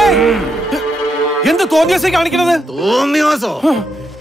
ഏയ്! എന്ത് തോന്നിയസേ കാണിക്കണത്? തോന്നിയോസോ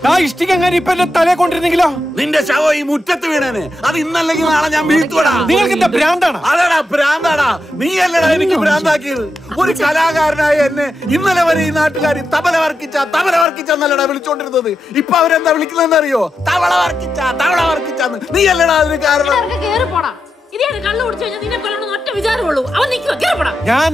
ആ ഇഷ്ടിക എങ്ങനെ ഇപ്പൊ എന്റെ തലയെ കൊണ്ടിരുന്നെങ്കിലോ നിന്റെ ശവം ഈ മുറ്റത്ത് വീണേനെ. അത് ഇന്നല്ലെങ്കിൽ നാളെ ഞാൻ വീഴ്ത്തുവടാ നിങ്ങൾക്ക് എന്താ ഭ്രാന്താണ്? അതാടാ ഭ്രാന്താടാ. നീ അല്ലടാ എനിക്ക് ഭ്രാന്താക്കിയത്. ഒരു കലാകാരനായ എന്നെ ഇന്നലെ വരെ ഈ നാട്ടുകാർ തബല വർക്കിച്ച തബല വർക്കിച്ചെന്നല്ലടാ വിളിച്ചോണ്ടിരുന്നത്. ഇപ്പൊ അവരെന്താ വിളിക്കുന്നതെന്ന് അറിയോ തവള വർക്കിച്ച തവള വർക്കിച്ചാന്ന്. നീ അല്ലടാ അതിന് കാരണം. കേറി പോടാ. ഇതേ കള്ളു കുടിച്ചു കഴിഞ്ഞാൽ നിന്നെ ഒറ്റ വിചാരമുള്ളൂ. അവൻ നിൽക്കുക കേറി പോടാ. ഞാൻ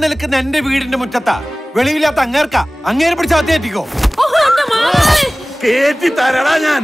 നിൽക്കുന്ന എന്റെ വീടിന്റെ മുറ്റത്താ. വെളിയില്ലാത്ത അങ്ങേർക്കാ. അങ്ങേരെ പിടിച്ച് മാമേ കേറ്റി തരടാ ഞാൻ!